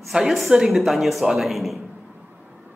Saya sering ditanya soalan ini.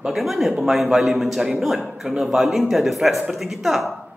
Bagaimana pemain violin mencari not kerana violin tiada fret seperti gitar?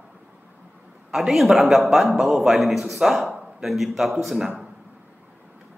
Ada yang beranggapan bahawa violin ini susah dan gitar tu senang.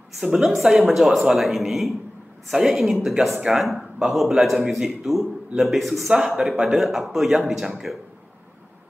Sebelum saya menjawab soalan ini, saya ingin tegaskan bahawa belajar muzik itu lebih susah daripada apa yang dijangka.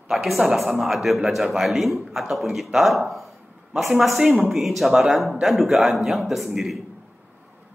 Tak kisahlah sama ada belajar violin ataupun gitar, masing-masing mempunyai cabaran dan dugaan yang tersendiri.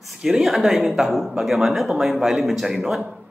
Sekiranya anda ingin tahu bagaimana pemain violin mencari not,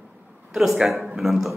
teruskan menonton.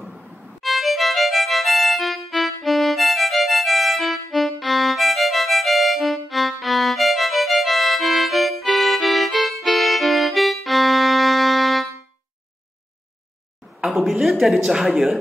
Apabila tiada cahaya,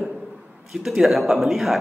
kita tidak dapat melihat.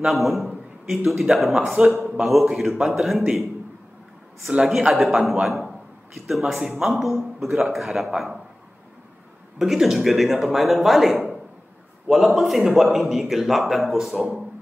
Namun, itu tidak bermaksud bahawa kehidupan terhenti. Selagi ada panduan, kita masih mampu bergerak ke hadapan. Begitu juga dengan permainan violin. Walaupun fingerboard ini gelap dan kosong,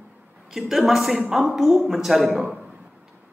kita masih mampu mencari not.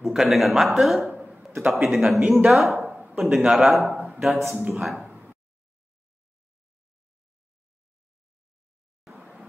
Bukan dengan mata, tetapi dengan minda, pendengaran dan sentuhan.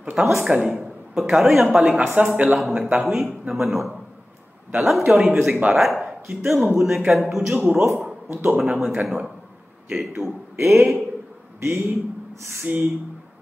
Pertama sekali, perkara yang paling asas ialah mengetahui nama not. Dalam teori muzik barat, kita menggunakan tujuh huruf untuk menamakan not, iaitu A, B, C,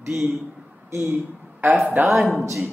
D, E, F dan G.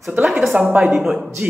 Setelah kita sampai di not G,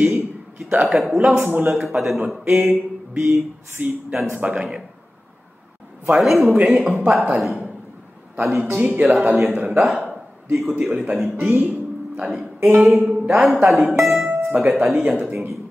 kita akan ulang semula kepada not A, B, C dan sebagainya. Violin mempunyai empat tali. Tali G ialah tali yang terendah, diikuti oleh tali D, tali A dan tali E sebagai tali yang tertinggi.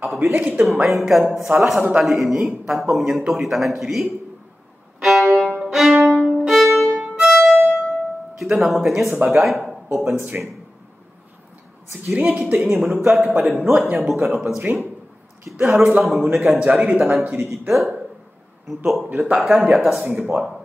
Apabila kita memainkan salah satu tali ini tanpa menyentuh di tangan kiri, kita namakannya sebagai open string. Sekiranya kita ingin menukar kepada not yang bukan open string, kita haruslah menggunakan jari di tangan kiri kita untuk diletakkan di atas fingerboard.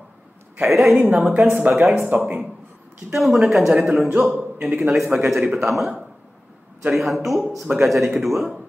Kaedah ini dinamakan sebagai stopping. Kita menggunakan jari telunjuk yang dikenali sebagai jari pertama, jari hantu sebagai jari kedua,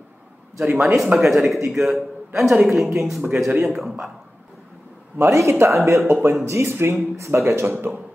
jari manis sebagai jari ketiga dan jari kelingking sebagai jari yang keempat. Mari kita ambil open G string sebagai contoh.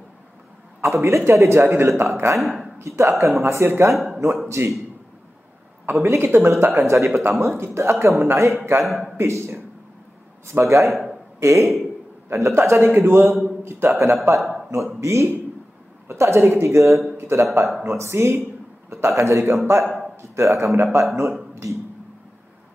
Apabila tiada jari diletakkan, kita akan menghasilkan note G. Apabila kita meletakkan jari pertama, kita akan menaikkan pitch-nya. Sebagai A dan letak jari kedua, kita akan dapat note B Letak jari ketiga, kita dapat not C. Letakkan jari keempat, kita akan mendapat not D.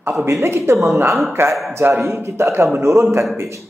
Apabila kita mengangkat jari, kita akan menurunkan pitch.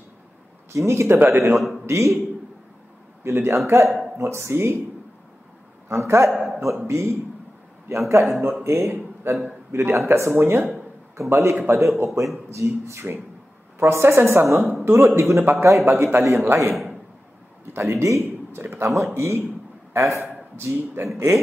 Kini kita berada di not D. Bila diangkat, not C. Angkat, not B. Diangkat, not A. Dan bila diangkat semuanya, kembali kepada open G string. Proses yang sama turut diguna pakai bagi tali yang lain. Di tali D, jari pertama E, F, G dan A.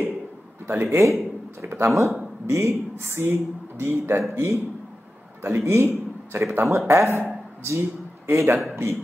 Tali A, cari pertama B, C, D dan E. Tali E, cari pertama F, G, A dan B.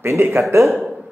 Pendek kata,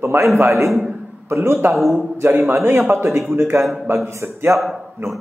pemain violin perlu tahu jari mana yang patut digunakan bagi setiap not.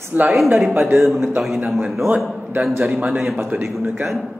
Selain daripada mengetahui nama not dan jari mana yang patut digunakan,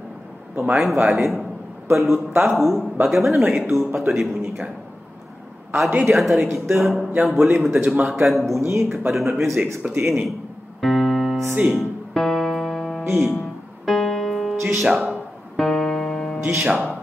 pemain violin perlu tahu bagaimana not itu patut dibunyikan. Ada di antara kita yang boleh menterjemahkan bunyi kepada not muzik seperti ini. E, G sharp, D sharp,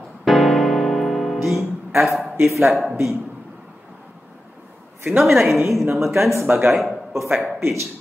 D, F, A flat, B. Fenomena ini dinamakan sebagai perfect pitch.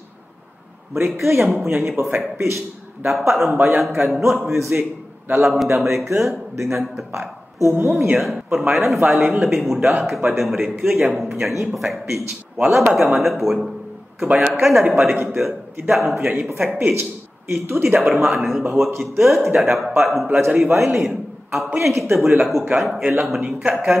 Mereka yang mempunyai perfect pitch dapat membayangkan not muzik dalam minda mereka dengan tepat. Umumnya, permainan violin lebih mudah kepada mereka yang mempunyai perfect pitch. Walau bagaimanapun, kebanyakan daripada kita tidak mempunyai perfect pitch. Itu tidak bermakna bahawa kita tidak dapat mempelajari violin. Apa yang kita boleh lakukan ialah meningkatkan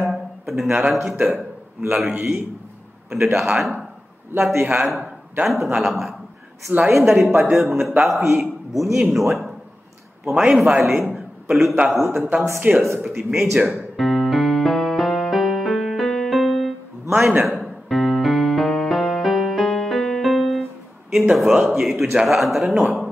pendengaran kita melalui pendedahan, latihan dan pengalaman. Selain daripada mengetahui bunyi not, pemain violin perlu tahu tentang scale seperti major, minor, interval iaitu jarak antara not,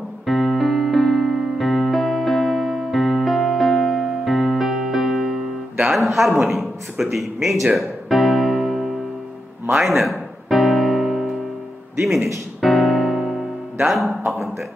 dan harmoni seperti major, minor, diminished dan augmented.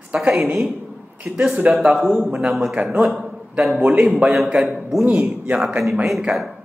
Setakat ini, kita sudah tahu menamakan not dan boleh membayangkan bunyi yang akan dimainkan.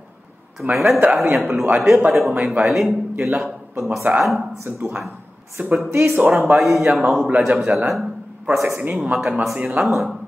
Kemahiran terakhir yang perlu ada pada pemain violin ialah penguasaan sentuhan. Seperti seorang bayi yang mahu belajar berjalan, proses ini memakan masa yang lama.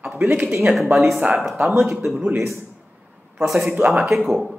Apabila kita ingat kembali saat pertama kita menulis, proses itu amat kekok.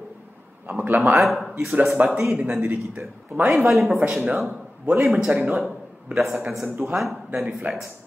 Lama kelamaan, ia sudah sebati dengan diri kita. Pemain violin profesional boleh mencari not berdasarkan sentuhan dan refleks.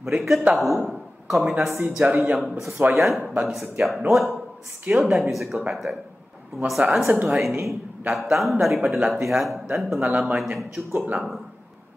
Mereka tahu kombinasi jari yang bersesuaian bagi setiap not, skill dan musical pattern. Penguasaan sentuhan ini datang daripada latihan dan pengalaman yang cukup lama.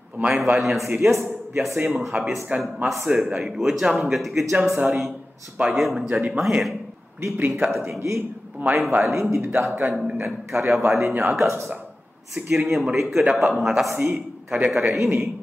Pemain violin yang serius biasanya menghabiskan masa dari 2 jam hingga 3 jam sehari supaya menjadi mahir. Di peringkat tertinggi, pemain violin didedahkan dengan karya violin yang agak susah. Sekiranya mereka dapat mengatasi karya-karya ini,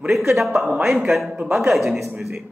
mereka dapat memainkan pelbagai jenis muzik.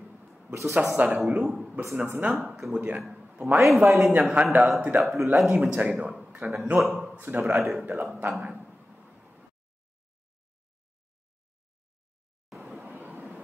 Bersusah-susah dahulu, bersenang-senang kemudian. Pemain violin yang handal tidak perlu lagi mencari not kerana not sudah berada dalam tangan.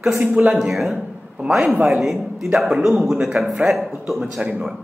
Kesimpulannya, pemain violin tidak perlu menggunakan fret untuk mencari not.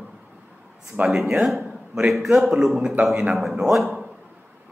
Sebaliknya, mereka perlu mengetahui nama not,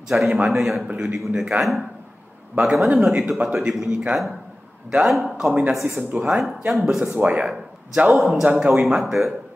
jari mana yang perlu digunakan, bagaimana not itu patut dibunyikan dan kombinasi sentuhan yang bersesuaian. Jauh menjangkaui mata,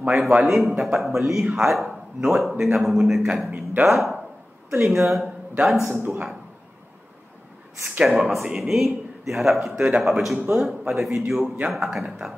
pemain violin dapat melihat not dengan menggunakan minda, telinga dan sentuhan. Sekian buat masa ini. Diharap kita dapat berjumpa pada video yang akan datang.